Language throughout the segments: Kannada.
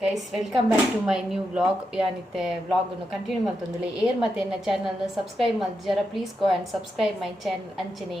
Guys welcome back to my new vlog ಯಾನಿತ್ತೆ ವ್ಲಾಗನ್ನು ಕಂಟಿನ್ಯೂ ಮಾಡ್ತಂದಿಲ್ಲ ಏರ್ ಮತ್ತೆ ನನ್ನ ಚಾನಲ್ನ ಸಬ್ಸ್ಕ್ರೈಬ್ ಮಾಡಿ ಜರ please go and subscribe my channel ಅಂಚನೆ.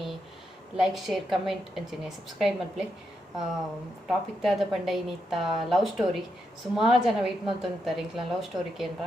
ಲೈಕ್ ಶೇರ್ ಕಮೆಂಟ್ ಅಂಚನೆ. ಸಬ್ಸ್ಕ್ರೈಬ್ ಮಾಡ್ಲೆ ಟಾಪಿಕ್ ತಾದ ಪಂಡ ಏನಿತ್ತ ಲವ್ ಸ್ಟೋರಿ ಸುಮಾರು ಜನ ವೆಯ್ಟ್ ಮಾಡ್ತಂತಾರೆ ಇಂಕ್ಲ ಲವ್ ಸ್ಟೋರಿ ಕೇಂದ್ರ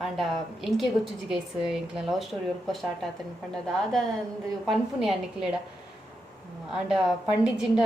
ಆ್ಯಂಡ್ ಎಂಕೆ ಗೊತ್ತುಜಿ ಗೈಸ್ ಇಂಕ್ಲ ಲವ್ ಸ್ಟೋರಿ ಒಲ್ಪ ಸ್ಟಾರ್ಟ್ ಆತನ ಪಂಡ ಅದಾದ ಒಂದು ಪನ್ಪುನೆ ಅನ್ನಿಕ್ಲೇಡ. ಆಂಡ ಪಂಡಿಜಿಂಡ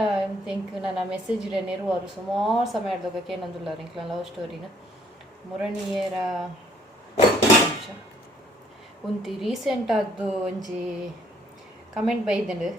ಎಂಕ್ ನನ್ನ ಮೆಸೇಜ್ ನೆರು ಅವರು ಸುಮಾರು ಸಮಯ ಹಿಡ್ದೋಗಕ್ಕೆ ಏನಂದುಲ್ಲಾರ ಎಂಕ್ಲ ಲವ್ ಸ್ಟೋರಿನ ಮುರಣಿಯರ ನಿಮಿಷ ಒಂತಿ ರೀಸೆಂಟ್ ಆದ್ದು ಒಂಜಿ ಕಮೆಂಟ್ ಬೈದೆಂಡು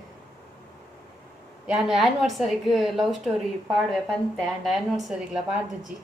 ಯಾನು ಆ್ಯನಿವರ್ಸರಿಗೆ ಲವ್ ಸ್ಟೋರಿ ಪಾಡುವೆ ಪಂತೆ ಆ್ಯಂಡ್ ಆ್ಯನಿವರ್ಸರಿಗ್ಲ ಪಾಡ್ದುಜ್ಜಿ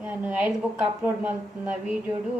ನಾನು ಐದು ಬುಕ್ ಅಪ್ಲೋಡ್ ಮಾಡ್ತಿನ ವೀಡಿಯೋಡು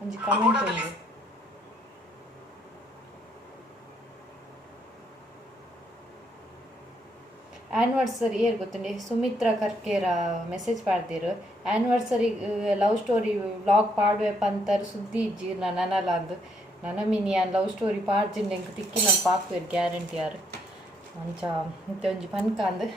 ಒಂಜಿ ಕಮೆಂಟ್ ಉಂಡು ಆ್ಯನಿವರ್ಸರಿ ಏರ್ ಗೊತ್ತುಂಡಿ ಸುಮಿತ್ರ ಕರ್ಕೇರ ಮೆಸೇಜ್ ಪಾಡ್ದಿರು. ಆ್ಯನಿವರ್ಸರಿ ಲವ್ ಸ್ಟೋರಿ ವ್ಲಾಗ್ ಪಾಡುವೆ ಪಂತರ್ ಸುದ್ದಿ ಇಜ್ಜಿ ನನ್ನಲ್ಲ ಅಂದು. ನನ ಮಿನಿ ಆ ಲವ್ ಸ್ಟೋರಿ ಪಾಡ್ಜಿಂಡ್ ಎಂಕ್ ತಿಕ್ಕಿ ನನ್ನ ಪಾಪುವೆರ್ ಗ್ಯಾರಂಟಿ ಯಾರು ಅಂಚ ಮತ್ತೆ ಒಂಜಿ ಪನ್ಕ ಅಂದು.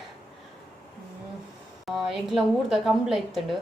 ಎಗ್ಲ ಊರ್ದ ಕಂಬ್ಳ ಇತ್ತುಂಡು.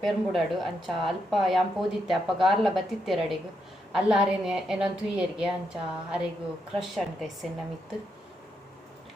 ಪೆರಂಬುಡಾಡು ಅಂಚ, ಅಲ್ಪ ಯಾನ್ ಪೋದಿತ್ತೆ, ಅಪ್ಪ ಗಾರ್ಲ ಬತ್ತಿತ್ತೇರ ಅಡಿಗು. ಅಲ್ಲ ಅರೇನೆ ಏನೊಂದು ತುಯ್ಯರಿಗೆ, ಅಂಚ, ಅರೆಗೂ ಕ್ರಶ್ ಅಂತ ಎಸ್ಸೆನ್ನ ಮಿತ್ತು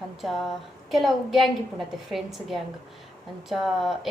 ಅಂಚ ಕೆಲವು ಗ್ಯಾಂಗ್ ಇಪ್ಪುಂಡತೆ ಫ್ರೆಂಡ್ಸ್ ಗ್ಯಾಂಗ್ ಅಂಚ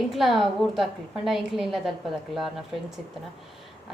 ಎಂಕ್ಲ ಊರ್ದಾಕ್ಲಿ, ಪಂಡ ಎಂಕ್ಲ ಇಲ್ಲ ದಲ್ಪದಾಕ್ಲ ನನ್ನ ಫ್ರೆಂಡ್ಸ್ ಇತ್ತನ.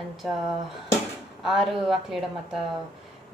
ಅಂಚ ಆರು ಆಕ್ಲಿಡ ಮತ್ತ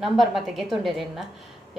ನಂಬರ್ ಮತ್ತೆ ಗೆತ್ತೊಂಡೆರೆನ್ನ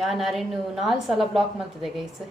ಯಾನ್ ನಾರೇನು ನಾಲ್ ಸಲ ಬ್ಲಾಕ್ ಮಂತಿದೆ ಗೈಸ್.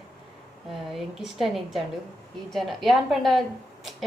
ಎಂಕ್ ಇಷ್ಟ ನಿಜ್ಜಂಡು. ಈ ಜನ, ಯಾನ್ ಪಂಡ,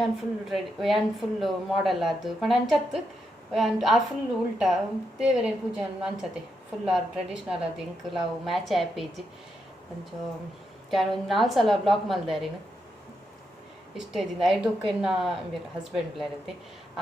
ಯಾನ್ ಫುಲ್ ರೆಡಿ ಯಾನ್ ಫುಲ್ ಮಾಡಲ್ ಅದು ಪಂಡ ಅಂಚತ್ತು ಆ ಫುಲ್ ಉಲ್ಟ ದೇವರೇನು ಪೂಜೆ ಅಂಚತೆ. ಫುಲ್ ಆರ್ ಟ್ರೆಡಿಷ್ನಲ್ ಅದು ನಾವು ಮ್ಯಾಚ್ ಆ್ಯಪ್ ಅಂಚ ಯಾನ್ ಒಂದು ನಾಲ್ಕು ಸಲ ಬ್ಲಾಕ್ ಮಲ್ದಾರಿನು ಇಷ್ಟೇ ದಿನ ಐದಕ್ಕೆನ್ನ ಕೆನ್ನ ಹಸ್ಬೆಂಡ್ ಇರುತ್ತೆ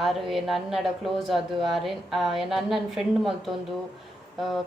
ಆರು ಏನು ಅನ್ನಡ ಕ್ಲೋಸ್ ಅದು ಆ ಏನು ಅಣ್ಣನ ಫ್ರೆಂಡ್ ಮಲ್ತೊಂದು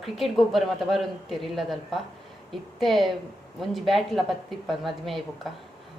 ಕ್ರಿಕೆಟ್ ಗೊಬ್ಬರ ಮತ್ತೆ ಬರೋಂತೀರಿ ಇಲ್ಲದಲ್ಪ. ಇತ್ತೆ ಒಂಜಿ ಬ್ಯಾಟ್ಲ ಪತ್ತಿಪ್ಪ ಮದುವೆ ಬುಕ್ಕ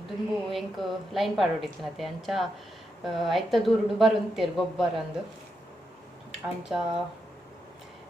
ದುಂಬು ಎಂಕ್ ಲೈನ್ ಪಾಡೋಡಿತ್ತನತೆ ಅಂಚ ಐತ ದೂರುಡು ಬರೋಂತೀರಿ ಗೊಬ್ಬರ ಅಂದು. ಅಂಚ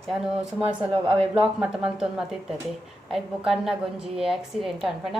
ನಾನು ಸುಮಾರು ಸಲ ಅವೇ ಬ್ಲಾಕ್ ಮತ್ತೆ ಮಲ್ತೊಂದು ಮತ್ತೆ ಇತ್ತದೆ ಆಯ್ತು ಬುಕ್ ಅಣ್ಣಗೆ ಒಂಜಿ ಆಕ್ಸಿಡೆಂಟ್ ಅನ್ಪಂಡ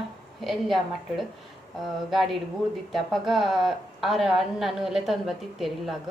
ಎಲ್ಲ ಮಟ್ಟಳು ಗಾಡಿ ಬೂರ್ದಿತ್ತೆ. ಅಪ್ಪಗ ಆರ ಅಣ್ಣನು ಲೆತಂದು ಬತ್ತಿತ್ತೇರಿ ಇಲ್ಲಾಗ.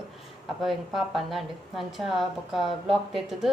ಅಪ್ಪ ಹೆಂಗೆ ಪಾಪ ಅಂದಾಂಡು. ಅಂಚ ಬೊಕ್ಕ ಬ್ಲಾಕ್ ತೆತ್ತದು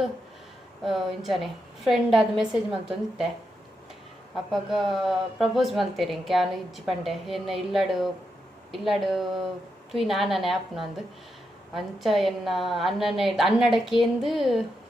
ಇಂಚನೆ. ಫ್ರೆಂಡ್ ಅದು ಮೆಸೇಜ್ ಮಲ್ತೊಂದಿತ್ತೆ. ಅಪ್ಪಾಗ ಪ್ರಪೋಸ್ ಮಲ್ತೇರಿ ಹಿಂಗೆ? ಯಾನು ಇಜ್ಜಿ ಪಂಡೆ. ಎನ್ನ ಇಲ್ಲಡು ಇಲ್ಲಡು ತುಯ್ ನಾನನೆ ಆಪ್ನಂದು. ಅಂಚ ಎನ್ನ ಅನ್ನಡಕ್ಕೆ ಅನ್ನಡಕ್ಕೇಂದು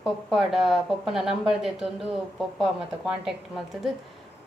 ಪೊಪ್ಪಡ ಪಪ್ಪನ ನಂಬರ್ ದೆತ್ತೊಂದು ಪೊಪ್ಪ ಮತ್ತು ಕಾಂಟ್ಯಾಕ್ಟ್ ಮಲ್ತದು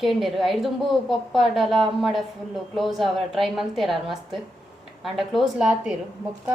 ಕೇಂಡೆರು. ಐದುಂಬು ಪೊಪ್ಪಡಲ ಅಮ್ಮಡ ಫುಲ್ಲು ಕ್ಲೋಸ್ ಆವ ಟ್ರೈ ಮಲ್ತೇರ ಮಸ್ತ್? ಅಂಡ ಕ್ಲೋಸ್ ಲಾತೀರು ಬೊಕ್ಕ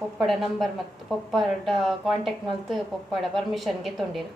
ಪೊಪ್ಪಡ ನಂಬರ್ ಮತ್ತು ಪೊಪ್ಪಡ ಕಾಂಟ್ಯಾಕ್ಟ್ ಮಲ್ತು ಪೊಪ್ಪಡ ಪರ್ಮಿಷನ್ಗೆ ತೊಂಡಿರು.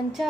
ಅಂಚ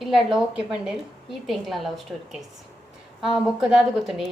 ಇಲ್ಲಾಡ್ಲ ಓಕೆ ಪಂಡೇರು ಈ ತಿಂಕ್ಲ ಲವ್ ಸ್ಟೋರಿ ಕೇಸ್ ಆ, ಬೊಕ್ಕದಾದ ಗೊತ್ತುಂಡಿ?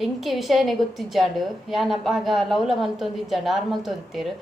ಎಂಕೆ ವಿಷಯನೇ ಗೊತ್ತಿಜ್ಜಾಂಡು. ಯಾನ ಆಗ ಲವ್ಲ ಮಲ್ತೊಂದಿಜ್ಜಾಂಡು ಆರ್ ಮಲ್ತೊಂದಿತ್ತೇರು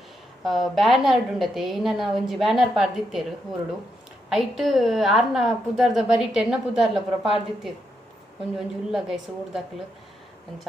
ಬ್ಯಾನರ್ ಉಂಡತೆ, ಏನನ ಒಂಜಿ ಬ್ಯಾನರ್ ಪಾಡ್ದಿತ್ತೇರು ಊರುಡು ಐಟ್ ಆರ್ನ ಪುದಾರ್ದ ಬರೀ ಟೆನ್ನ ಪುದಾರ್ಲ ಪೂರ ಪಾಡ್ದಿತ್ತೇರು. ಒಂಜಿ ಒಂಜಿ ಉಲ್ಲ ಗೈಸ್ ಊರ್ದಾಕ್ಲು ಅಂಚ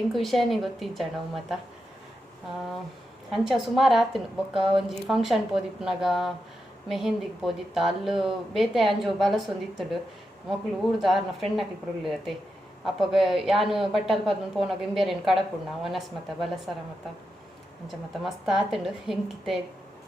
ಎಂಕು ವಿಷಯನೇ ಗೊತ್ತಿಜ್ಜಣ ಮತ? ಅಂಚ ಸುಮಾರು ಆತಿನು. ಬೊಕ್ಕ ಒಂಜಿ ಫಂಕ್ಷನ್ ಪೋದಿಪ್ಪನಾಗ ಮೆಹೆಂದಿಗೆ ಪೋದಿತ್ತ, ಅಲ್ಲು ಬೇತೆ ಅಂಜೋ ಬಲಸೊಂದಿತ್ತುಂಡು. ಮಕ್ಕಳು ಊರ್ದ ಆರ್ನ ಫ್ರೆಂಡ್ ಹಾಕಿ ಕೊಡ್ಲಿರತ್ತೆ ಅಪ್ಪ ಯಾನು ಬಟ್ಟಲ್ ಪದ್ಮನ್ ಪೋನಾಗ ಇಂಬೇರೇನು ಕಡಪುಣ್ಣ ವನಸ್ ಮತ್ತ ಬಲಸರ ಮತ್ತ ಅಂಚ ಮತ್ತೆ ಮಸ್ತ್ ಆತುಂಡು ಹೆಂಕಿತ್ತೆ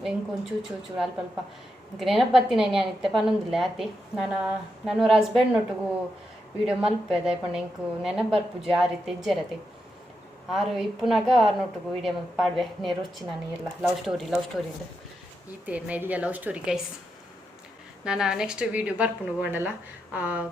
ಹೆಂಕು ಒಂಚೂರು ಚೂರು ಚೂರು ಅಲ್ಪ ಅಲ್ಪ ನನಗೆ ನೆನಪು ಬತ್ತಿನ ಇತ್ತೆ ಪನ್ನೊಂದಿಲ್ಲ ಆತಿ ನಾನು ನಾನು ಅವ್ರ ಹಸ್ಬೆಂಡ್ನೊಟ್ಟಿಗೂ ವಿಡಿಯೋ ಮಲ್ಪೆ ದಯಪಂಡ ಹೆಂಕು ನೆನಪು ಬರ್ಪುಜಿ ಆ ರೀತಿ ಇಜ್ಜರತಿ ಆರು ಇಪ್ಪುನಾಗ ನೋಟಿಗೂ ವೀಡಿಯೋ ಮಲ್ಪ ಪಾಡ್ವೆ ರುಚಿ ನಾನು ಎಲ್ಲ ಲವ್ ಸ್ಟೋರಿ ಲವ್ ಸ್ಟೋರಿಂದು ಈತೆ ಎಲ್ಲಿಯ ಲವ್ ಸ್ಟೋರಿ ಗೈಸ್ ನಾನು ನೆಕ್ಸ್ಟ್ ವೀಡಿಯೋ ಬರ್ಪುಂಡು ಹೋಗೋಣಲ್ಲ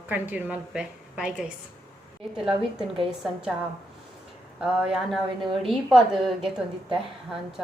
ಕಂಟಿನ್ಯೂ ಮಲ್ಪೆ ಬಾಯ್ ಗೈಸ್ ಏತೆ ಲವ್ ಇತ್ತನ್ ಗೈಸ್ ಅಂಚ ಯಾನ್ ಅವೇನು ಡೀಪಾದ ಗೆತ್ತೊಂದಿತ್ತೆ ಅಂಚ,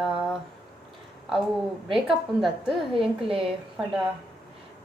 ಅವು ಬ್ರೇಕಪ್ ಉಂದತ್ತು ಎಂಕ್ಲೆ ಪಂಡ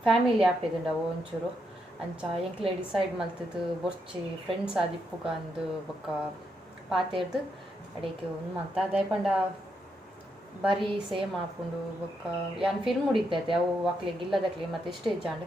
ಫ್ಯಾಮಿಲಿ ಆಪಿದುಂಡ ಅವು ಒಂಚೂರು. ಅಂಚ, ಎಂಕ್ಲೆ ಡಿಸೈಡ್ ಮಲ್ತಿದ್ದು ಬೊರ್ಚಿ ಫ್ರೆಂಡ್ಸ್ ಆದಿಪ್ಪುಗ ಅಂದು ಬೊಕ್ಕ ಪಾತೆರ್ದು ಅಡಿಗೆ ಒಂದು ಮಂತ. ಅದೇ ಪಂಡ ಬರೀ ಸೇಮ್ ಆಪುಂಡು ಬೊಕ್ಕ ಯಾನ್ ಫಿಲ್ಮ್ ಉಡಿತೈತೆ, ಅವು ಅಕ್ಲಿಗೆ ಇಲ್ಲದಕ್ಲಿ ಮತ್ತೆ ಸ್ಟೇಜ್ ಆಂಡ್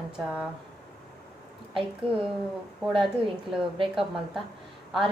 ಅಂಚ, ಐಕ್ ಓಡಾದು ಇಂಕ್ಲು ಬ್ರೇಕಪ್ ಮಲ್ತ.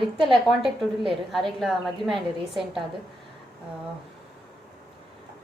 ಇತ್ತೆಲ್ಲ ಕಾಂಟ್ಯಾಕ್ಟ್ ಉಡಿಲೇರು ಅರೆಗ್ಲ ಮದ್ವೆ ಮಾಡಿ ರೀಸೆಂಟ್ ಅದು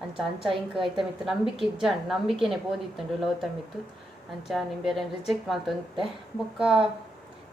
ಅಂಚ ಅಂಚ, ಇಂಕ್ ಐತ ಮಿತ್ತು ನಂಬಿಕೆ ಇಜ್ಜಾಂಡ್ ನಂಬಿಕೆನೆ ಪೋದಿತ್ತುಂಡು ಲವ್ ತಮ್ಮಿತ್ತು ಅಂಚ ನಿಂಬೇರೆ ರಿಜೆಕ್ಟ್ ಮಾಡ್ತಂತೆ. ಬೊಕ್ಕ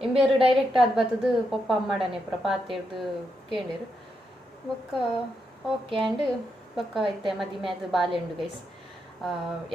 ಇಂಬೇರು ಡೈರೆಕ್ಟ್ ಆದ್ ಬತ್ತದು ಪಪ್ಪ ಅಮ್ಮಡನೆ ಪುರ ಪಾತೆರ್ದು ಕೇಳಿರು. ಬೊಕ್ಕ ಓಕೆ ಆ್ಯಂಡ್ ಬೊಕ್ಕ ಐತೆ ಮದಿ ಅದು ಬಾಲೆಂಡು ಗೈಸ್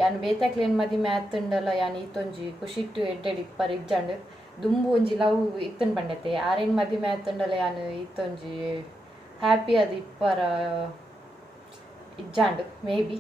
ಯಾನ್ ಬೇತಾಕ್ಲೇನ್ ಮದಿ ಮ್ಯಾತ್ ಉಂಡಲ ಯಾನ್ ಈತೊಂಜಿ ಖುಷಿಟ್ಟು ಎಡ್ಡೆಡ್ ಇಪ್ಪರ್ ಇಜ್ಜಂಡ್. ದುಂಬು ಒಂಜಿ ಲವ್ ಇತ್ತನ್ ಪಂಡತೆ. ಆರೆನ್ ಮದಿ ಮ್ಯಾತ್ ಉಂಡಲ ಯಾನ್? ಒಂಜಿ ಹ್ಯಾಪಿ ಅದು ಇಪ್ಪರ ಇಜ್ಜಾಂಡ್, ಮೇ ಬಿ.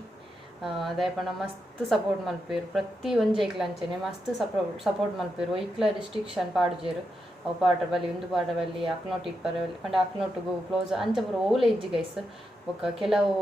ದಯಪಂಡ ಮಸ್ತ್ ಸಪೋರ್ಟ್ ಮಲ್ಪೇರು ಪ್ರತಿ ಒಂಜೇಕ್ಲ ಅಂಚನೆ ಮಸ್ತ್ ಸಪೋರ್ಟ್ ಸಪೋರ್ಟ್ ಮಲ್ಪೇರು ಒಯ್ಕ್ಲ ರಿಸ್ಟ್ರಿಕ್ಷನ್ ಪಾಡ್ಜೇರು. ಅವು ಪಾಡ್ರ ಬಲ್ಲಿ, ಉಂದು ಪಾಡ್ರ ಬಲ್ಲಿ, ಅಕ್ನೋಟ್ ಇಪ್ಪರ ಬಲ್ಲಿ, ಪಂಡ ಅಕ್ನೋಟ್ಗು ಕ್ಲೋಸ್ ಅಂಚ ಪೂರ ಓಲೆ ಏಜ್ ಗೈಸ್ ಬೊಕ್ಕ ಕೆಲವು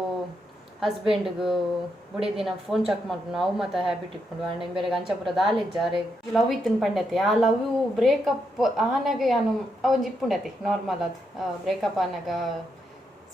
ಹಸ್ಬೆಂಡ್ಗು ಬುಡಿ ದಿನ ಫೋನ್ ಚೆಕ್ ಮಾಡ್ಕೊಂಡು ಅವು ಮತ್ತೆ ಹ್ಯಾಬಿಟ್ ಇಟ್ಕೊಂಡು ಅಂಡ್ ಬೇರೆ ಅಂಚಪುರ ಪೂರ ದಾಲಿಜ್ಜ ಅರೆ ಲವ್ ಇತ್ತಿನ ಪಂಡತಿ. ಆ ಲವ್ ಬ್ರೇಕಪ್ ಆನಾಗ ಯಾನು ಅವೊಂಜಿ ಇಪ್ಪುಂಡತಿ ನಾರ್ಮಲ್ ಅದು. ಬ್ರೇಕಪ್ ಆನಾಗ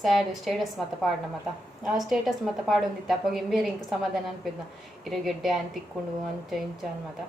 ಸ್ಯಾಡ್ ಸ್ಟೇಟಸ್ ಮತ್ತೆ ಪಾಡ್ನ ಮತ್ತ. ಆ ಸ್ಟೇಟಸ್ ಮತ್ತೆ ಪಾಡೊಂದಿತ್ತು ಅಪ್ಪಾಗ ಬೇರೆ ಇಂಕ ಸಮಾಧಾನ ಅನ್ಪಿದ್ನ. ಇರಗೆಡ್ಡೆ ಅಂತ ತಿಕ್ಕೊಂಡು, ಅಂಚ ಇಂಚ ಅನ್ಮತ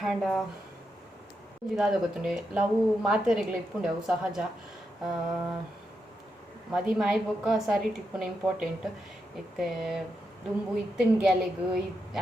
ಆ್ಯಂಡ್ ಇದಾದ ಗೊತ್ತುಂಡೆ ಲವ್ ಮಾತೆರೆಗ್ಲ ಇಪ್ಪುಂಡೆ ಅವು ಸಹಜ. ಮದಿ ಮಾಯಿ ಬೊಕ್ಕ ಸರಿ ಟಿಪ್ಪುನ ಇಂಪಾರ್ಟೆಂಟ್ ಇತ್ತೆ ದುಂಬು ಇತ್ತಿನ ಗ್ಯಾಲೆಗ್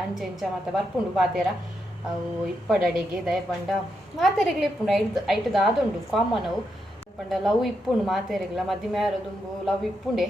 ಅಂಚ ಇಂಚ ಮತ್ತು ಬರ್ಪುಂಡು ಪಾತೆರ. ಅವು ಇಪ್ಪಡಡೆಗೆ ದಯಪಂಡ ಮಾತೆರೆಗ್ಲ ಇಪ್ಪುಂಡು ಐಟ್ ಐಟದ ಆದುಂಡು ಕಾಮನ್ ಅವು. ಪಂಡ ಲವ್ ಇಪ್ಪುಂಡು ಮಾತೆರೆಗ್ಲ, ಮದಿ ಮ್ಯಾರ ದುಂಬು ಲವ್ ಇಪ್ಪುಂಡೆ.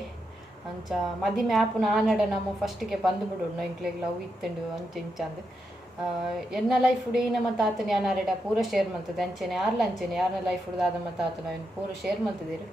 ಅಂಚ ಮದಿ ಮ್ಯಾಪುನ ಆನಡ ನಮ್ಮ ಫಸ್ಟಿಗೆ ಬಂದು ಬಿಡುಂಡು, ಇಂಕ್ಲೆಗ್ ಲವ್ ಇತ್ತುಂಡು, ಅಂಚೆ ಇಂಚ ಎನ್ನ ಲೈಫ್ ಉಡಿ ನಮ್ಮ ತಾತನ ಯಾನಾರೆಡ ಪೂರ ಶೇರ್ ಮಂತದೆ. ಅಂಚೆನೆ ಯಾರ್ಲ ಅಂಚೆನೆ ಯಾರನ್ನ ಲೈಫ್ ಉಡ್ದಾದ ನಮ್ಮ ಅವ್ನು ಪೂರ ಶೇರ್ ಮಂತದಿರು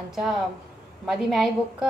ಅಂಚ ಮದಿ ಆಯ್ ಬೊಕ್ಕ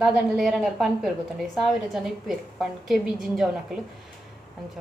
ದಾದಂಡಲ್ಲಿ ಎರಡಲ್ಲಿ ಪನ್ಪೇರು ಗೊತ್ತಂಡೆ ಸಾವಿರ ಜನ ಇಪ್ಪೇರು ಪಣ್ ಕೆಬಿ ಜಿಂಜವನಕಲು ಅಂಚ,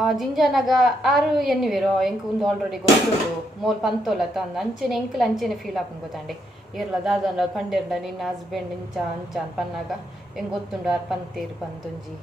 ಆ ಜಿಂಜಾನಾಗ ಆರು ಎನ್ನಿವೇರು ಎಂಕ್ ಒಂದು ಆಲ್ರೆಡಿ ಗೊತ್ತುಂಡು ಮೋಲ್ ಪಂತೋಲ ತಂದ ಅಂಚೆನೆ ಎಂಕಲ್ ಅಂಚೆನೆ ಫೀಲ್ ಆಪುಂಡು ಗೊತ್ತಂಡೆ ಇರ್ಲ ದಾದಂಡ ಪಂಡೆರ್ಂಡ ನಿನ್ನ ಹಸ್ಬೆಂಡ್ ಇಂಚ, ಅಂಚ ಪನ್ನಾಗ. ಹೆಂಗ್ ಗೊತ್ತುಂಡು ಆರು ಪಂತೇರು ಪಂತೊಂಜಿ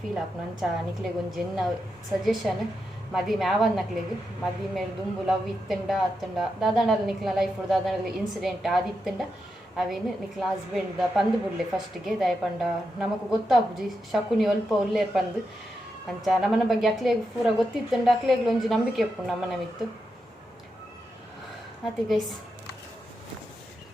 ಫೀಲ್ ಆಪುನ ಅಂಚ ನಿಕ್ಲೆಗ್ ಒಂಜಿ ಎನ್ನ ಸಜೆಷನ್ ಮದಿ ಮ್ಯಾವನ್ ನಕ್ಲೆಗ್. ಮದಿ ಮೇಲೆ ದುಂಬು ಲವ್ ಇತ್ತಂಡ ಅತ್ತಂಡ ದಾದಂಡಲ್ಲಿ ನಿಕ್ಲ ಲೈಫ್ ದಾದಂಡಲ್ಲಿ ಇನ್ಸಿಡೆಂಟ್ ಆದಿತ್ತಂಡ. ಅವೇನು? ನಿಕ್ಲ ಹಸ್ಬೆಂಡ್ದ ಪಂದು ಬಿಡ್ಲೆ ಫಸ್ಟಿಗೆ ದಯಪಂಡ. ನಮಕ್ ಗೊತ್ತಾಪುಜಿ ಶಕುನಿ ಒಲ್ಪ ಒಲ್ಲೇರ್ ಪಂದು. ಅಂಚ ನಮ್ಮನ ಬಗ್ಗೆ ಅಕ್ಲೆಗ್ ಪೂರ ಗೊತ್ತಿತ್ತಂಡ ಅಕ್ಲೇಗ್ಲು ಒಂಜಿ ನಂಬಿಕೆ ಇಪ್ಪು ನಮ್ಮನ ಮಿತ್ತು ಅತಿ ಗೈಸ್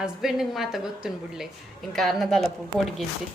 ಹಸ್ಬೆಂಡಿಗೆ ಮಾತ ಗೊತ್ತುಂಡು ಬಿಡ್ಲೆ. ಇಂಕ ಅನ್ನದಲ್ಲ ಪೋಡಿಗೆ ಇದ್ದಿ.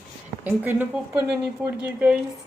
ಇಂಕ ಇನ್ನು ಪುಪ್ಪನ ನೀ ಪೋಡಿಗೆ ಗೈಸ್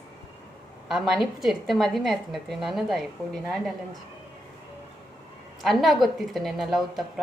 ಆ ಮನೆ ಪೂಜೆ ಇರುತ್ತೆ ಮದಿಮೆ ಆತನತ್ತೆ ನನ್ನದಾಯಿ ಪೋಡಿ ನಾಡಲ್ಲಂಜಿ. ಅನ್ನ ಗೊತ್ತಿತ್ತು ನೆನ್ನ ಲವ್ ತಪ್ರ.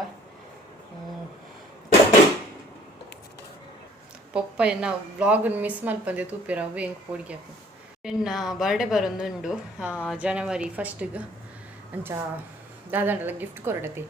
ಪೊಪ್ಪ, ಎನ್ನ ವ್ಲಾಗ್ ಮಿಸ್ ಮಲ್ಪಂದೆ ತೂಪಿರ ಅವು ಹೆಂಗೆ ಪೋಡಿಗೆ ಅಪ್ಪ ಎನ್ನ ಬರ್ಡೇ ಬರೋದುಂಡು ಜನವರಿ ಫಸ್ಟಿಗೆ ಅಂಚ ದಾದಂಡಲ ಗಿಫ್ಟ್ ಕೊರಡತಿ.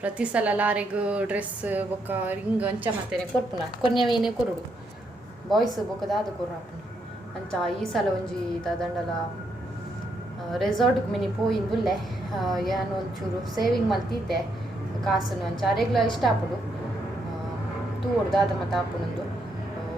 ಪ್ರತಿ ಸಲ ಲಾರಿಗೂ ಡ್ರೆಸ್ ಬೊಕ್ಕ ರಿಂಗ್ ಅಂಚ ಮತ್ತೇನೆ ಕೊರ್ಪುನ. ಕೊನ್ಯವೇನೆ ಕೊರುಡು. ಬಾಯ್ಸ್ ಬೊಕ್ಕ ದಾದ ಕೊರ್ರಾಪುನ ಅಂಚ, ಈ ಸಲ ಒಂಜಿ ದಾದಂಡಲ ರೆಸಾರ್ಟ್ಗೆ ಮಿನಿ ಪೋಯಿಂದುಲ್ಲೆ ಒಂಚೂರು ಸೇವಿಂಗ್ ಮಲ್ತಿದ್ದೆ ಕಾಸನ್ನು ಅಂಚ ಅರೆಗ್ಲ ಇಷ್ಟ ಆಪುಡು ತೂವಡು ದಾದ ಮತ ಆಪುನೊಂದು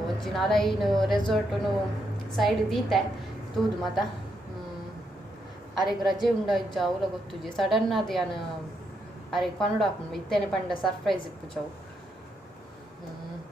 ಒಂಚಿ ನಾಲೈನು ರೆಸಾರ್ಟುನು ಸೈಡ್ ದೀತೆ ತೂದು ಮತ. ಅರೆಗ್ ರಜೆ ಉಂಡ ಇಜ್ಜ, ಅವಲ ಗೊತ್ತುಜಿ ಸಡನ್ ಅದು ಯಾನು, ಅರೆಗ್ ಪನ್ನುಡು ಆಪುನು ಇತ್ತೇನೆ ಪಂಡ ಸರ್ಪ್ರೈಸ್ ಇಪ್ಪುಜವು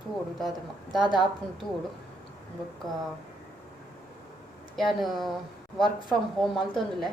ತೂಡು ದಾದ ಮ- ದಾದ ಆಪುನು ತೂಡು ಬೊಕ್ಕ, ಯಾನು ವರ್ಕ್ ಫ್ರಮ್ ಹೋಮ್ ಮಲ್ತೊಂದುಲ್ಲೆ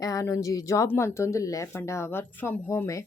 ಯಾನೊಂಜಿ ಜಾಬ್ ಮಲ್ತೊಂದುಲ್ಲೆ ಪಂಡ ವರ್ಕ್ ಫ್ರಮ್ ಹೋಮೆ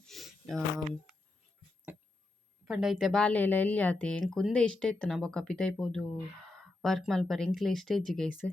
ಪಂಡ ಇತ್ತೆ ಬಾಲೆಲ ಎಲ್ಯ ಆತೆ ಎಂಕ್ ಒಂದೇ ಇಷ್ಟ ಇತ್ತು ನಾ ಬೊಕ್ಕ ಪಿತೈಪೋದು ವರ್ಕ್ ಮಲ್ಪರೆ. ಎಂಕ್ಲೆ ಇಷ್ಟ ಇಜ್ಜಿ ಗೈಸ್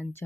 ಅಂಚ,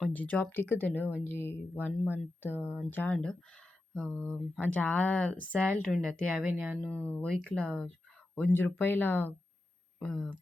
ಒಂಜಿ ಜಾಬ್ ತಿಕ್ಕುದುಂಡು ಒಂಜಿ ಒನ್ ಮಂತ್ ಅಂಚ ಆಂಡ್. ಅಂಚ ಆ ಸ್ಯಾಲ್ರಿ ಉಂಡತೆ, ಅವೆ ನಾನು ವೈಕ್ಲ ಒಂಜಿ ರೂಪಾಯಿಲ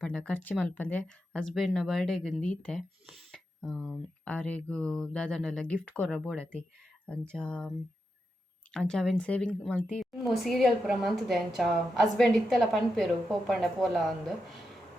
ಪಂಡ ಖರ್ಚು ಮಲ್ಪಂದೆ. ಹಸ್ಬೆಂಡ್ನ ಬರ್ಡೇಗೆ ದೀತೆ ಆರೆಗ್ ದಾದಂಡಲ ಗಿಫ್ಟ್ ಕೊರ ಬೋಡತಿ ಅಂಚ ಅಂಚ ಅವೆನ್ ಸೇವಿಂಗ್ ಮಲ್ತಿ ಸೀರಿಯಲ್ ಪೂರ ಮಂತದೆ ಅಂಚ ಹಸ್ಬೆಂಡ್ ಇತ್ತೆಲ್ಲ ಪನ್ಪೇರು ಪೋಪಂಡ ಪೋಲ ಅಂದು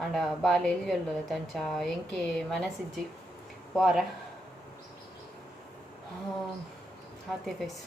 ಅಂಡ ಬಾಲೆ ಎಲ್ಲಿ ಅಂಚ ಎಂಕೆ ಮನಸ್ಸಿಜ್ಜಿ ವಾರ ಹಾತೆ ಕೈಸ್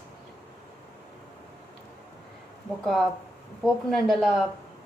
ಬೊಕ ಪೋಪುನಂಡಲ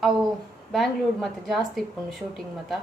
ಅವು ಬ್ಯಾಂಗ್ಳೂರ್ ಮತ್ತು ಜಾಸ್ತಿ ಇಪ್ಪುಂಡು ಶೂಟಿಂಗ್ ಮತ್ತು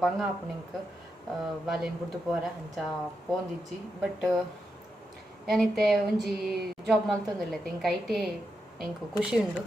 ಬಂಗ ಬುಡ್ದು ಪೋರ ಅಂಚ ಪೋಂದಿಜ್ಜಿ ಬಟ್ ಏನಿತ್ತೆ, ಒಂಜಿ ಜಾಬ್ ಮಲ್ತೊಂದುಲ್ಲೆ ಇಂಕ ಐಟೆ ಎಂಕ್ ಖುಷಿ ಉಂಡು.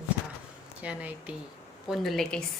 ಅಂಚ ಐ ಐಟಿ ಪೊಂದುಲ್ಲೆ ಗೈಸ್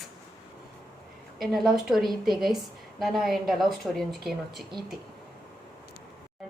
ಎನ್ನ ಲವ್ ಸ್ಟೋರಿ ಈತೆ ಗೈಸ್ ನಾನು ಎಂಡ ಲವ್ ಸ್ಟೋರಿ ಒಂಜಿ ಕೇನೊಚ್ಚಿ, ಈತೆ.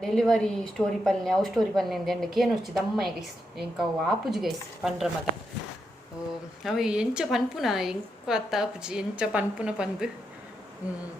ಡೆಲಿವರಿ ಸ್ಟೋರಿ ಪಲ್ನೆ, ಅವು ಸ್ಟೋರಿ ಪಲ್ನೆ ಎಂದ ಎಂಡ ಕೇನೊಚ್ಚಿ ದಮ್ಮ ಗೈಸ್ ಅವು ಆಪುಜಿ ಗೈಸ್ ಪಂಡ್ರ ಮತ ಅವು ಎಂಚ ಪನ್ಪುನ ಇಂಕ ಅತ್ತಾಪುಜಿ ಎಂಚ ಪನ್ಪುನ ಹ್ಮ್.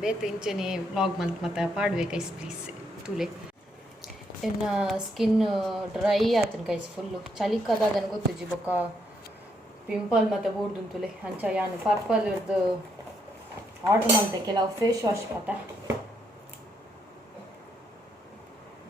ಬೇತೆ ಇಂಚೆನೆ ವ್ಲಾಗ್ ಮಂತ್ ಮತ್ತೆ ಪಾಡ್ಬೇಕು ಐಸ್ ಪ್ಲೀಸ್ ತೂಲೆ. ಇನ್ನು ಸ್ಕಿನ್ ಡ್ರೈ ಆತನ ಕೈಸ್ ಫುಲ್ಲು ಗೊತ್ತು ಗೊತ್ತುಜಿ ಬೊಕ್ಕ ಪಿಂಪಲ್ ಮತ್ತು ಬೋರ್ದು ತುಲೆ, ಅಂಚ ಯಾನು ಪರ್ಪಲ್ ಇರ್ದು ಆರ್ಡರ್ ಮಾಡಿದೆ ಕೆಲವು ಫೇಸ್ ವಾಶ್ ಮತ್ತೆ.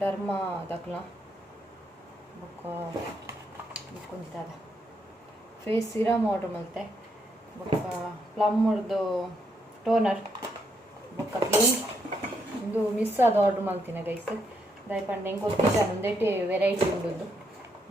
ಡರ್ಮಾ ದಕ್ಲ ಬೊಕ್ಕ ಕೊಂಚಿದಾದ ಫೇಸ್ ಸಿರಮ್ ಆರ್ಡರ್ ಮಾಡಿದೆ. ಬೊಕ್ಕ ಪ್ಲಮ್ಮರ್ದು ಟೋನರ್ ಬೊಕ್ಕ ಇದು ಮಿಸ್ ಆದ ಆರ್ಡ್ರ್ ಮಾಡ್ತೀನಿ ಗೈಸ್ ದಯಪಂಡ ಹೆಂಗೆ ಗೊತ್ತಿದ್ದಾನೆ ಒಂದೇಟಿ ವೆರೈಟಿ ಉಂಡು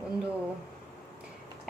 ಒಂದು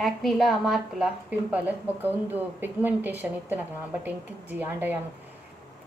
ಆ್ಯಕ್ನಿಲ ಮಾರ್ಕ್ಲ ಪಿಂಪಲ್ ಬೊಕ್ಕ ಒಂದು ಪಿಗ್ಮೆಂಟೇಷನ್ ಇತ್ತು ಬಟ್ ಹೆಂಗೆ ಕಿಜ್ಜಿ ಯಾನು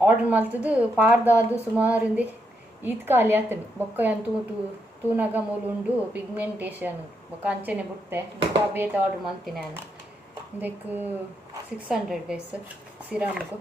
ಆರ್ಡರ್ ಮಾಡ್ತಿದ್ದು ಪಾರ್ದಾದು ಸುಮಾರಿಂದ ಈದ್ ಖಾಲಿ ಆತನು. ಬೊಕ್ಕ ಯಾನ್ ತೂ ತೂ, ತೂನಾಗ ಮೂಲು ಉಂಡು ಪಿಗ್ಮೆಂಟೇಷನ್ ಬೊಕ್ಕ ಅಂಚೆನೆ ಬಿಡ್ತೆ ಬೇತ ಆರ್ಡರ್ ಮಾಡ್ತೀನಿ ನಾನು. ಇದಕ್ಕೆ ಸಿಕ್ಸ್ ಹಂಡ್ರೆಡ್ ಗೈಸ್ ಸಿರಾಮ್ಗು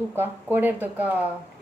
ತೂಕ, ಕೋಡೆರ್ದಕ್ಕ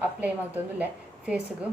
ಅಪ್ಲೈ ಮಾಡ್ತಂದುಲ್ಲೆ ಫೇಸ್ಗೆ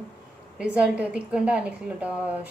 ರಿಸಲ್ಟ್ ತಿಕ್ಕೊಂಡ ನಿಕ್ಲು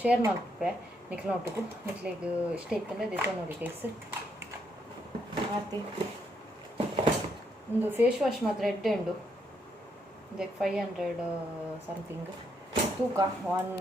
ಶೇರ್ ಮಾಡ್ಬಿಟ್ರೆ ನಿಕ್ಲು ನೋಟು ನಿಕ್ಲಿಗೆ ಇಷ್ಟ ಇತ್ತಂದ್ರೆ ದಿವಸ ನೋಡಿ ಫೇಸ್ ಮಾಡ್ತಿ ಒಂದು ಫೇಸ್ ವಾಶ್ ಮಾತ್ರ ಎಡ್ಡೆ ಉಂಡು. ಇದಕ್ಕೆ ಫೈವ್ ಹಂಡ್ರೆಡ್ ಸಮಥಿಂಗ್ ತೂಕ ಒನ್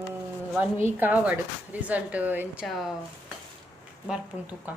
ಒನ್ ವೀಕ್ ಆವಡು. ರಿಸಲ್ಟ್ ಎಂಚ ಬರ್ಪುಂಡು ತೂಕ.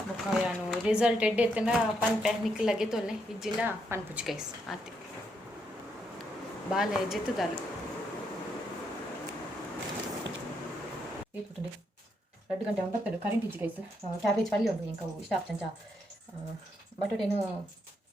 ಬೊಕ್ಕ ಯಾನು ರಿಸಲ್ಟ್ ಎಡ್ಡೆ ಎತ್ತನ ಪನ್ಪೆ ನಿಕ್ಲಗೆ ತೊಲ್ಲೆ ಇಜ್ಜಿಂಡ ಪನ್ಪುಚ್ ಕೈಸ್ ಆತಿ ಬಾಲೆ ಜೆತ್ತದಾಲು ಏತ್ಬಿಟ್ಟುಂಡೆ ಎರಡು ಗಂಟೆ ಒಂಬತ್ತು ಕರೆಂಟ್ ಇಜ್ಜಿ ಕೈಸ್ ಕ್ಯಾಬೇಜ್ ಪಲ್ಯ ಉಂಟು ಇಂಕ ಇಷ್ಟ ಚಂಚ ಬಟಾಟೆನು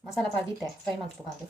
ಮಸಾಲ ಪಾರ್ದಿತ್ತೆ ಫ್ರೈ ಮಾಡ್ಸ್ಬೇಕಾದು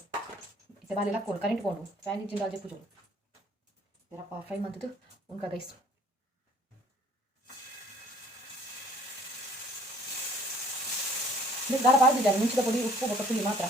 ಇತ್ತೆ ಬಾಲೆಲ್ಲ ಕೊಡು ಕರೆಂಟ್ ಕೊಂಡು ಫ್ಯಾನ್ ಇಜ್ಜಿಂದ ಅಲ್ಜೆ ಪೂಜು ಇದರಪ್ಪ ಫ್ರೈ ಮಾಡ್ತದ್ದು ಉಂಕ ಗೈಸ್ ಇದು ಗಾಢ ಪಾರ್ದಿದ್ದಾನೆ ಮುಂಚಿದ ಪುಡಿ ಉಪ್ಪು ಬೊಕ್ಕ ಪುಳಿ ಮಾತ್ರ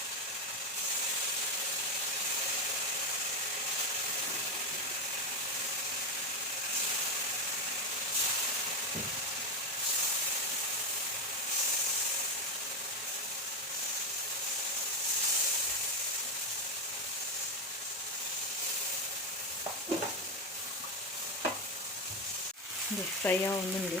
ಫ್ರೈ ಒಂದುಂಡು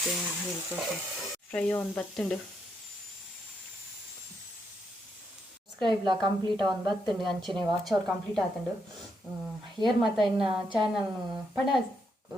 ಫ್ರೈ ಒಂದು ಬತ್ತುಂಡು. ಸಬ್ಸ್ಕ್ರೈಬ್ಲ ಕಂಪ್ಲೀಟ್ ಒಂದು ಬತ್ತುಂಡು, ಅಂಚನೆ ವಾಚ್ ಅವರ್ ಕಂಪ್ಲೀಟ್ ಆತುಂಡು. ಏರ್ ಮಾತ ಇನ್ನ ಚಾನಲ್ ಪಂಡ,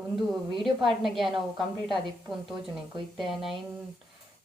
ಒಂದು ವಿಡಿಯೋ ಪಾರ್ಟ್ನಾಗೆ ನಾವು ಕಂಪ್ಲೀಟ್ ಆದ ಇಪ್ಪು ಅಂತ ತೋಜುನೆಂಕು ಇತ್ತೆ nine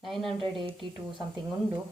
nine hundred eighty two something ಉಂಡು.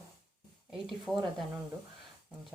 ಏಯ್ಟಿ ಫೋರ್ ಅದನ್ನುಂಡು ಅಂಚ,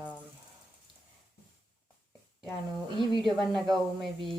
ಯಾನು ಈ ವಿಡಿಯೋ ಬಂದಾಗ ಮೇ ಬಿ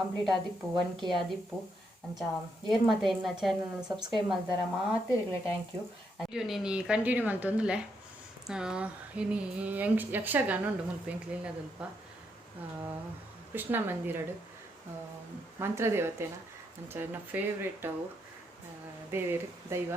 ಕಂಪ್ಲೀಟ್ ಆದಿಪ್ಪು ಒನ್ ಕೆ ಆದಿಪ್ಪು. ಅಂಚ ಏರ್ ಮತ್ತೆ ಇನ್ನ ಚಾನಲ್ ಸಬ್ಸ್ಕ್ರೈಬ್ ಮಾಡ್ದಾರ ಮಾತಿರಲಿ ಥ್ಯಾಂಕ್ ಯು ವಿಡಿಯೋ ನೀನು ಕಂಟಿನ್ಯೂ ಮಾಡ್ತಂದುಲೆ ಇನಿ ಯಂಗ್ ಯಕ್ಷಗಾನ ಉಂಡು ಮುಲ್ಪ ಇಂಕ್ಲಿಲ್ಲ ಸ್ವಲ್ಪ ಕೃಷ್ಣ ಮಂದಿರಡು ಮಂತ್ರದೇವತೆನ ಮಂತ್ರ ದೇವತೆನ ಅಂಚ ನನ್ನ ಫೇವ್ರೇಟ್ ಅವು. ದೇವೇರು ದೈವ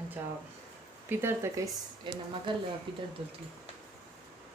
ಅಂಚ ಪಿದರ್ದ ಕೈಸ್ ಏನ ಮಗಲ್ ಪಿದರ್ದೊಲ್ತಿ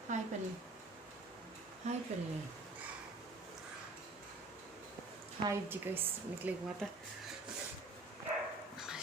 ಹಾಯ್ ಪಲ್ಲಿ. ಹಾಯ್ ಪಲ್ಲಿ. ಹಾಯ್ ಇಜ್ಜಿ ಕೈಸ್ ನಿಕ್ಲಿಗೆ ಮಾತ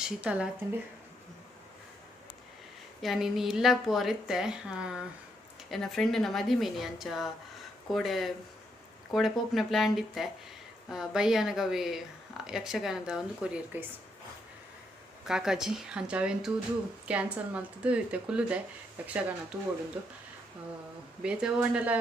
ಶೀತಲ ಆತಂಡು ಯಾ ನೀನು ಇಲ್ಲಾಗ ಪೋರಿತ್ತೆ. ಎನ್ನ ಫ್ರೆಂಡ್ನ ಮದಿಮೇನಿ ಅಂಚ ಕೋಡೆ ಕೋಡೆ ಪೋಪ್ನ ಪ್ಲ್ಯಾಂಡ್ ಇತ್ತೆ. ಬಯ್ಯನಗವೆ ಯಕ್ಷಗಾನದ ಒಂದು ಕೊರಿಯರ್ ಕೈಸ್ ಕಾಕಾಜಿ ಅಂಚ ಅವೇನು ತೂದು ಕ್ಯಾನ್ಸಲ್ ಮಾಡ್ತದ್ದು ಇತ್ತೆ, ಕುಲ್ಲುದೆ ಯಕ್ಷಗಾನ ತೂವೊಡುಂದು ಬೇತೆ ಹೋಂಡೆಲ್ಲ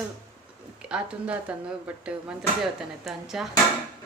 ಆತುಂದ ಆತಂದು ಬಟ್ ಮಂತ್ರ ದೇವತನ ಇತ್ತ ಅಂಚ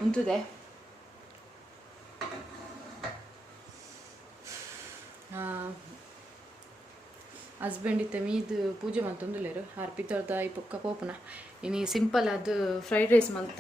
ಉಂತುದೆ ಹಸ್ಬೆಂಡ್ ಇತ್ತೆ ಮೀದು ಪೂಜೆ ಮಂತೊಂದುಲ್ಲೇರು ಆರ್ ಪಿತ್ತರ್ದ ಈ ಪೊಕ್ಕ ಪೋಪುನ ಇನಿ ಸಿಂಪಲ್ ಅದು ಫ್ರೈಡ್ ರೈಸ್ ಮಂತ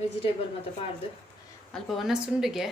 ವೆಜಿಟೇಬಲ್ ಮತ್ತು ಪಾಡ್ದು. ಅಲ್ಪ ಒಣ ಸುಂಡಿಗೆ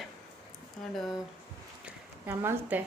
ಅಂಡ್ ಮಲ್ತೆ.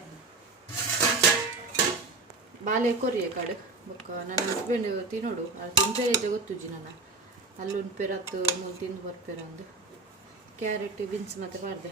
ಬಾಲೆ ಕೊರಿಯ ಕಡೆ. ಬುಕ್ಕ ನನ್ನ ಹಸ್ಬೆಂಡ್ ತಿನ್ನೋಡು ಅದು ತಿಂಪೇರೆ ಗೊತ್ತುಜಿ ನನ್ನ. ಅಲ್ಲೊಂದು ಹತ್ತು, ಮೂರು ತಿಂದು ಬರ್ಪೇರ ಅಂದು. ಕ್ಯಾರೆಟ್ ಬೀನ್ಸ್ ಮತ್ತು ಮಾಡಿದೆ.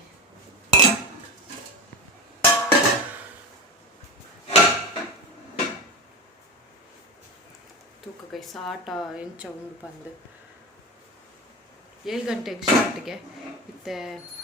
ತೂಕ ಕೈ ಸಾಟ ಎಂಚ ಉಂಡು ಬಂದು ಏಳು ಗಂಟೆಗೆ ಸ್ಟಾರ್ಟಿಗೆ. ಇತ್ತೆ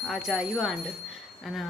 ಆಜ ಇವ ಅಂಡು ನಾನು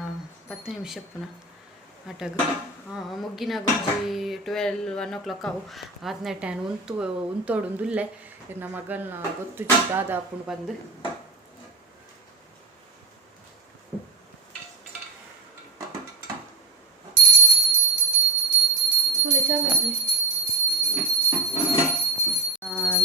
ಪತ್ತು ನಿಮಿಷ ಪುನಃ ಆಟಗ. ಮುಗ್ಗಿನ ಗುಜ್ಜಿ ಟ್ವೆಲ್ವ್ ಒನ್ ಓ ಕ್ಲಾಕ್ ಅವು. ಆತನೇ ಟೈನ್ ಉಂತು ಉಂತೋಡು ಉಂದುಲ್ಲೆ. ನಮ್ಮ ಮಗನ ಗೊತ್ತು ದಾದ ಹಾಕೊಂಡು ಬಂದು.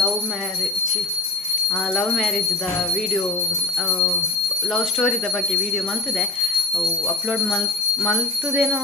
ಲವ್ ಮ್ಯಾರೇಜ್ ಲವ್ ಮ್ಯಾರೇಜ್ದ ವಿಡಿಯೋ ಲವ್ ಸ್ಟೋರಿದ ಬಗ್ಗೆ ವಿಡಿಯೋ ಮಂತಿದೆ. ಅವು ಅಪ್ಲೋಡ್ ಮಲ್, ಮಲ್ತದೇನೋ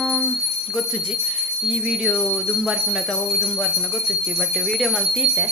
ಗೊತ್ತುಜ್ಜಿ. ಈ ವಿಡಿಯೋ ದುಂಬಾರ್ಪುಂಡ ಅಥವಾ ದುಂಬಾರ್ಪುಂಡ ಗೊತ್ತುಜ್ಜಿ. ಬಟ್ ವಿಡಿಯೋ ಮಲ್ತೀತೆ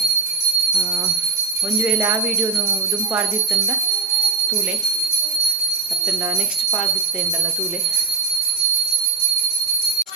ಒಂದು ವೇಳೆ ಆ ವಿಡಿಯೋನು ದುಂಪಾರ್ದಿತ್ತಂಡ ತೂಲೆ. ಅತ್ತಂಡ ನೆಕ್ಸ್ಟ್ ಪಾರ್ದಿತ್ತೇಂಡಲ್ಲ ತೂಲೆ.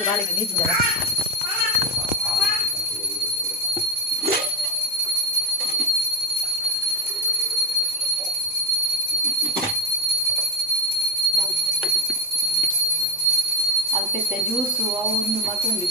ಗಾಳಿಗೆ ನೀತಿದ್ದಲ್ಲ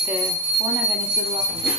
ಮತ್ತೊಂದಿತ್ತೆ ಫೋನಾಗನೆ ಶುರು ಹಾಕೊಂಡು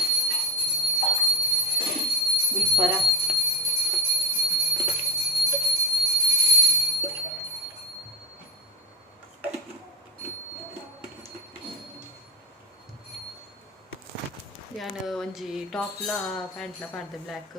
ಬಿಪ್ಪರ ನಾನು ಒಂಜಿ ಟಾಪ್ಲ ಪ್ಯಾಂಟ್ಲ ಪಾಡ್ದೆ ಬ್ಲ್ಯಾಕ್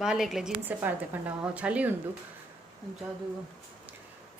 ಬಾಲೆಗ್ಲ ಜೀನ್ಸ್ ಪಾಡ್ದೆ ಪಂಡ ಚಳಿ ಉಂಡು. ಅದು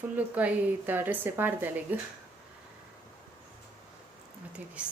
ಫುಲ್ಲು ಕೈ ಡ್ರೆಸ್ಸೆ ಪಾಡ್ದೆ ಅಲ್ಲಿಗೆ. ಮತ್ತೆ ದಿಸ್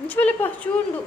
ఇంచువల్లపా చూడు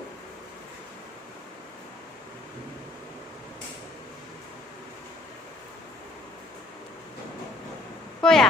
పోయా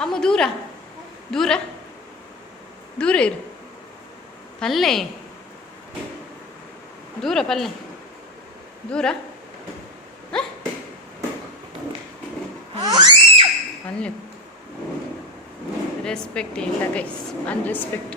అమ్మ దూర దూర దూర ఇరు పల్లె ದೂರ ಪಲ್ಲೆ. ದೂರ? ಅಲ್ಲಿ ರೆಸ್ಪೆಕ್ಟ್ ಇಲ್ಲ ಗೈಸ್ ಅನ್ರೆಸ್ಪೆಕ್ಟ್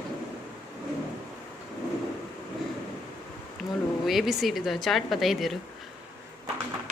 ಮೂಲು ಎ ಬಿ ಸಿ ಡಿದ ಚಾಟ್ ಪತ ಇದ್ದೀರು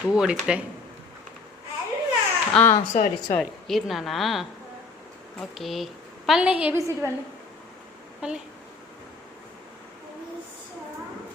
ಹೂ ಹೊಡಿತೆ ಹಾಂ ಸಾರಿ ಸಾರಿ ಇರ್ನಾನಾ? ಓಕೆ ಪಲ್ಲೆ ಎ ಬಿ ಸಿ ಡಿ ಪಲ್ಲೆ ಪಲ್ಲೆ.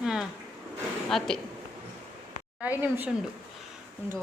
ಹಾಂ. ಅತ್ತೆ ಐದು ನಿಮಿಷ ಉಂಡು ಒಂದು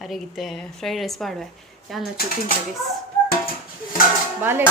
ಅರೆಗಿತ್ತೆ ಫ್ರೈಡ್ ರೈಸ್ ಮಾಡುವೆ ಯಾಲ ಚೂ ತಿಂತ ಬಾಲೆ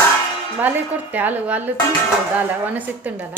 ಬಾಲೆ ಕೊಡ್ತೆ ಹಾಲು ಹಾಲು ತಿಂತಿದ್ದಲ್ಲ ಹಾಲ ಒಣ ಸಿಕ್ತುಂಡಲ್ಲ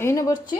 ಏನು ಬರ್ಚಿ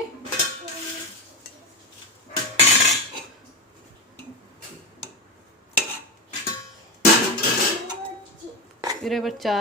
ಇರೇ ಬಚ್ಚಾ?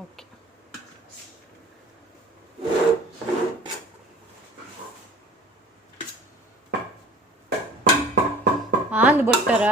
ಓಕೆ. ಆಂದ್ ಬಟ್ಟರ?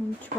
ಮುಂಚೆ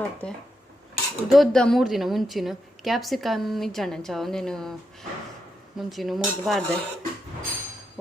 ಇದೊದ್ದ ಮೂರು ದಿನ ಮುಂಚಿನ. ಕ್ಯಾಪ್ಸಿಕಮ್ ಚಾ, ಒಂದೇನು ಮುಂಚಿನ ಮೂರು ಬಾರ್ದೆ.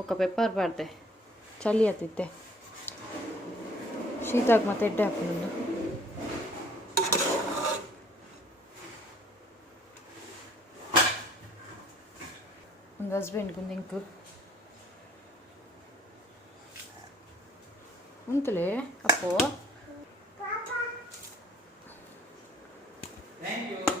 ఒక ಪೆಪ್ಪರ್ ಬಾರ್ದೆ. ಚಳಿ ಹತ್ತಿತ್ತೆ ಶೀತಾಗಿ ಮತ್ತೆ ಎಡ್ಡೆ ಹಾಕೊಂಡು ಒಂದು. ಹಸ್ಬೆಂಡ್ಗೆ ಒಂದು ಇಂಕು ಉಂತಲೇ ಅಪ್ಪೋ?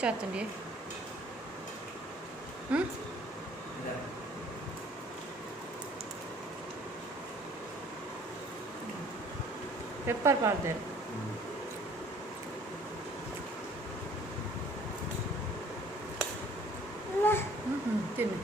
చేస్తండి పెప్పర్ పడతారు తిను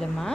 షేప్లమా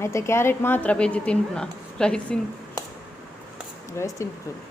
అయితే క్యారెట్ మాత్ర బెజ్జి తింటున్నా రైస్ రైస్ తింటుంది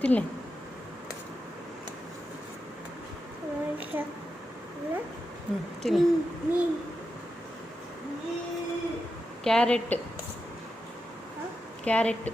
తినలే తినలే ಕ್ಯಾರೆಟ್ ಕ್ಯಾರೆಟ್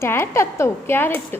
ಕ್ಯಾಟ್ ಹತ್ತವು ಕ್ಯಾರೆಟ್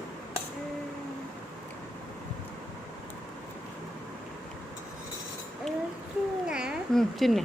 ಹ್ಞೂ ಚಿನ್ನೆ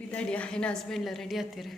ಬಿದ್ದಾಡಿಯಾ ಏನು ಹಸ್ಬೆಂಡ್ಲ ರೆಡಿ ಆಗ್ತೀರಿ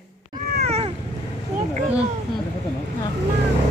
ಬ್ಲಾಗ್ ಮಾಡ್ತಾ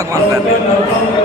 ಇದ್ದೀನಿ ಆ್ಯಂಡ್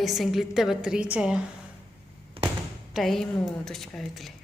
ಗೈಸ್ ಇಂಗ್ಲಿತ್ತೆ ಬತ್ತು ರೀಚ್ ಟೈಮು ತುಚ್ಪಾಯ್ತಲಿ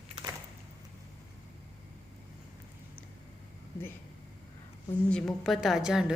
ಒಂಜಿ ಮುಪ್ಪತ್ತು ಅಜಾಂಡ್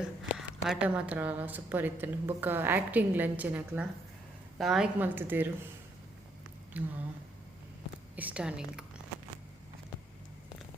ಆಟ ಮಾತ್ರ ಸೂಪರ್ ಇತ್ತು ಬೊಕ್ಕ ಆ್ಯಕ್ಟಿಂಗ್ ಲಂಚಿನಕ್ಲ ಲಾಯ್ಕ್ ಮಲ್ತದೇರು ಇಷ್ಟ ನಿಂಗೆ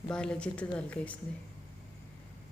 ಬಾಲ ಜಿತ್ತದಲ್ಲ ಗೈಸ್ನೆ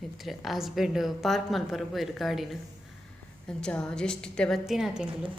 ಇದ್ರೆ ಹಸ್ಬೆಂಡ್ ಪಾರ್ಕ್ ಮಲ್ಪರ ಬೋಯ್ರು ಗಾಡಿನ ಅಂಚ ಜಸ್ಟ್ ಇತ್ತೆ ಬತ್ತಿನ ತಿಂಗಳು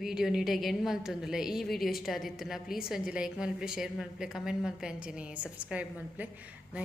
ವಿಡಿಯೋ ನೀಡಾಗ ಎಂಡ್ ಮಲ್ತೊಂದುಲ್ಲ ಈ ವಿಡಿಯೋ ಇಷ್ಟ ಆದಿತ್ತು ನಾ ಪ್ಲೀಸ್ ಒಂಜಿ ಲೈಕ್ ಮಲ್ಪ್ಲೆ ಶೇರ್ ಮಲ್ಪ್ಲೆ ಕಮೆಂಟ್ ಮಲ್ಪೆ ಅಂಚಿನಿ ಸಬ್ಸ್ಕ್ರೈಬ್ ಮಲ್ಪ್ಲೆ ನಾ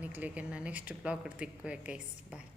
ನಿಕ್ಲಿಗೆ ನಾ ನೆಕ್ಸ್ಟ್ ಬ್ಲಾಗ್ ತಿಕ್ಕು ಗೈಸ್ ಬಾಯ್